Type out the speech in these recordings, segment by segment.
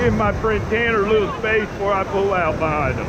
Give my friend Tanner a little space before I pull out behind him.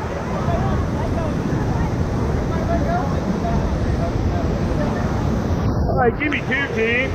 All right, give me two, team.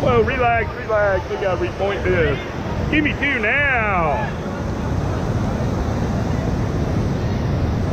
Whoa, relax, relax. We gotta repoint this. Give me two now.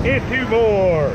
And two more.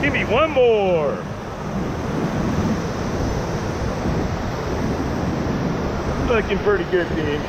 Give me one more. Looking pretty good, team.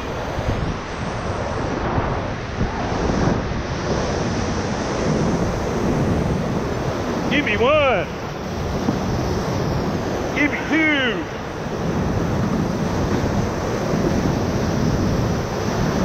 Give me one. Give me two.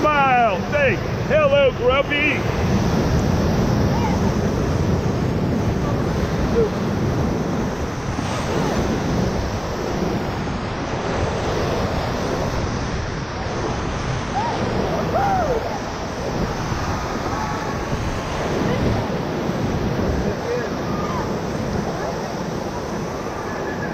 Smile, say hello, Grumpy.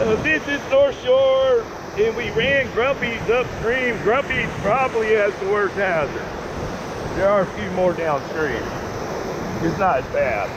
So this is North Shore, and we ran Grumpy's upstream. Grumpy's probably has the worst hazard. There are a few more downstream. It's not as bad.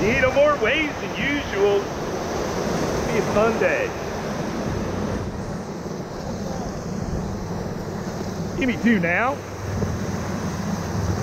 Need a more waves than usual. It'll be a fun day. Give me two now.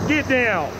Get down.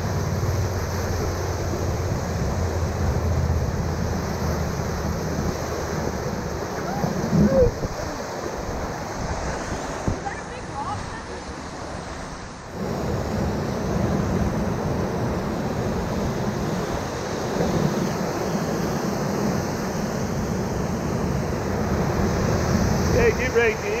Okay, get ready.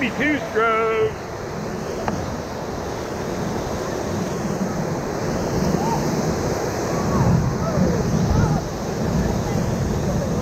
Give me two strokes.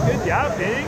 Good job, Pig.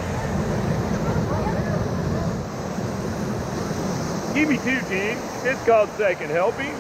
Give me two, team. It's called second helping.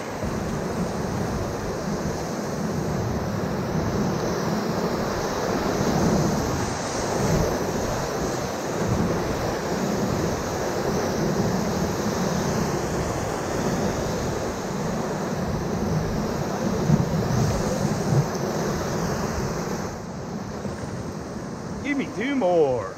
Give me two more.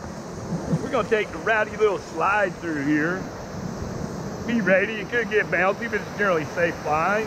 We're gonna take the rowdy little slide through here. Be ready, it could get bouncy, but it's generally safe flying.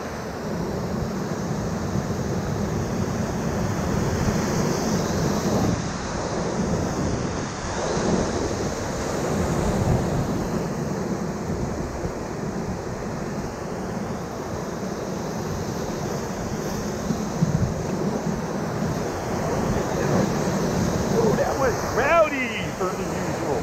Oh, that was rowdy for the usual.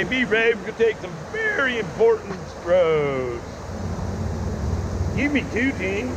Okay, be ready. We're gonna take some very important strokes. Give me two, team.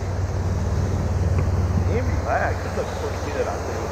And relax. This looks pretty good, I think.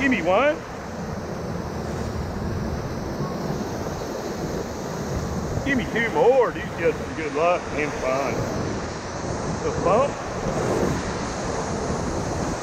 Give me one. Give me two more. These just for good luck and fun. A bump.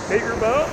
Bigger bump.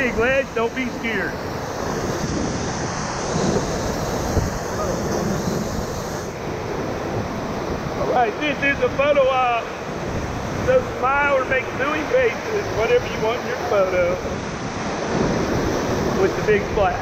big ledge, don't be scared. All right, this is a photo op. So smile or make silly faces, whatever you want in your photo, with the big flag.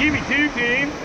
Give me two, team.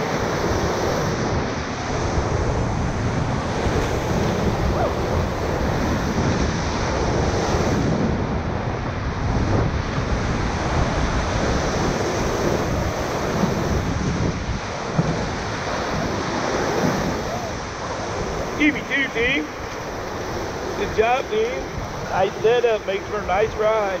Good job, team. Nice setup. Makes for a nice ride.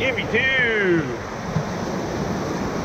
Give me two.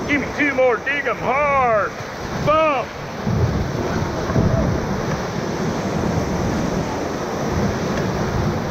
Give me two more. Dig them hard. Bump.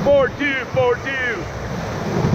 Four two, four two,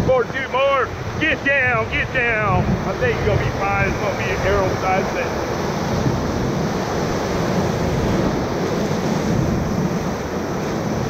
four two more. Get down, get down. I think you're gonna be fine. It's gonna be an arrow size thing.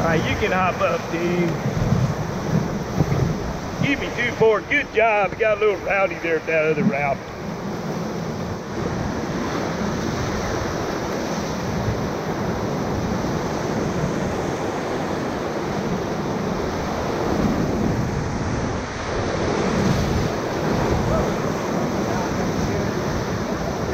All right, you can hop up, team. Give me two, four. Good job. Got a little rowdy there at that other route.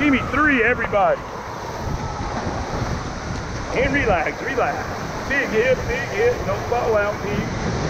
Give me three, everybody. And relax, relax. Big hit, big hit. Don't fall out, Pete.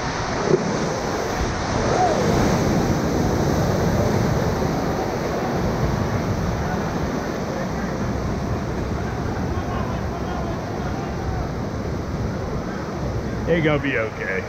You're gonna be okay.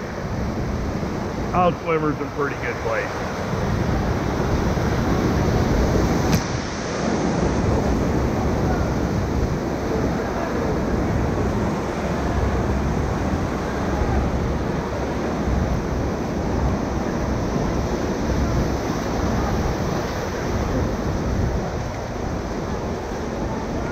All swimmers in pretty good place.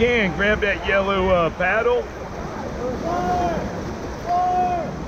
Can grab that yellow uh, paddle.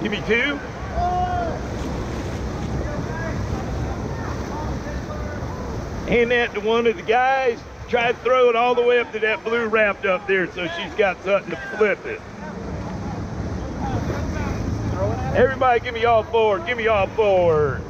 Give me two. Hand that to one of the guys. Try to throw it all the way up to that blue raft up there so she's got something to flip it. Everybody give me all four. Give me all four.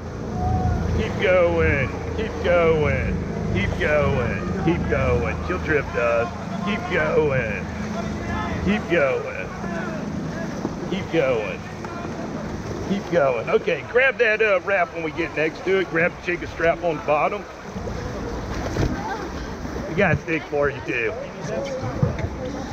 Keep going. Keep going. Keep going. Keep going. She'll trip dust. Keep going. Keep going. Keep going. Keep going. Okay, grab that uh, wrap when we get next to it. Grab the chicken strap on the bottom. We got a stick for you too.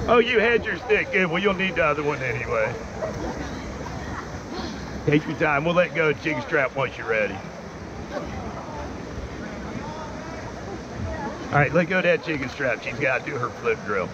Oh, you had your stick. Good. Well, you'll need the other one anyway. Take your time. We'll let go of the chicken strap once you're ready. All right, let go of that chicken strap. She's got to do her flip drill.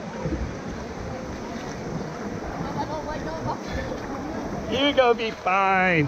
You're gonna be fine.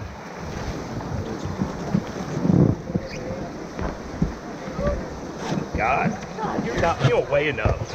God, you're not, you don't enough.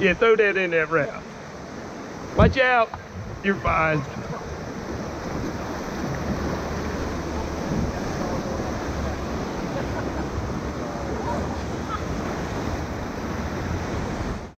Yeah, throw that in that wrap. Watch out. You're fine.